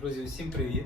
Друзі, всім привіт!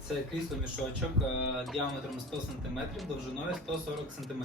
Це крісло мішочок е, діаметром 100 см, довжиною 140 см.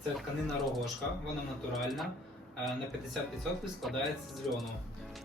Це тканина рогошка, вона натуральна, е, на 50% складається з льону.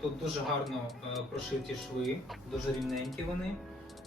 Тут дуже гарно е, прошиті шви, дуже рівненькі вони.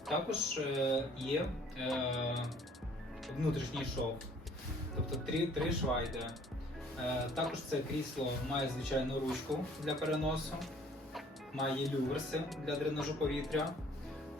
Також є внутрішній шов, тобто три, три шва Також це крісло має звичайну ручку для переносу, має люверси для дренажу повітря.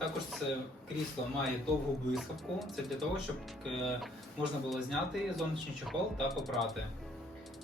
Також це крісло має довгу блискавку. Це для того, щоб е, можна було зняти зовнішній чохол та попрати.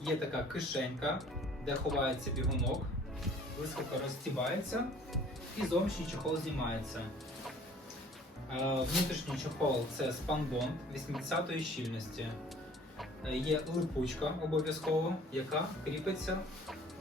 Є така кишенька, де ховається бігунок, блискавка розстібається і зовнішній чохол знімається. Е, Внутрішній чохол це спанбонд 80-ї щільності. Е, Є липучка обов'язково, яка кріпиться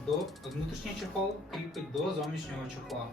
до внутрішній чохол, кріпить до зовнішнього чохла.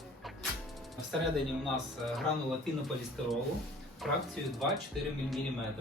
Всередині у нас е, гранула пінополістиролу фракцією 2-4 мм.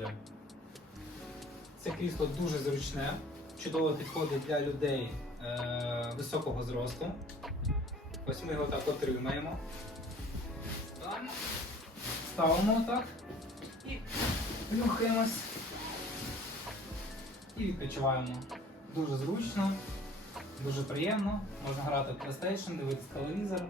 Це крісло дуже зручне, чудово підходить для людей е, високого зросту. Ось ми його так отримаємо. Ставимо, так і рухаємось. І відпочиваємо. Дуже зручно, дуже приємно. Можна грати в PlayStation, дивитися телевізор,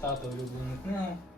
Tá, tô jogando. Não.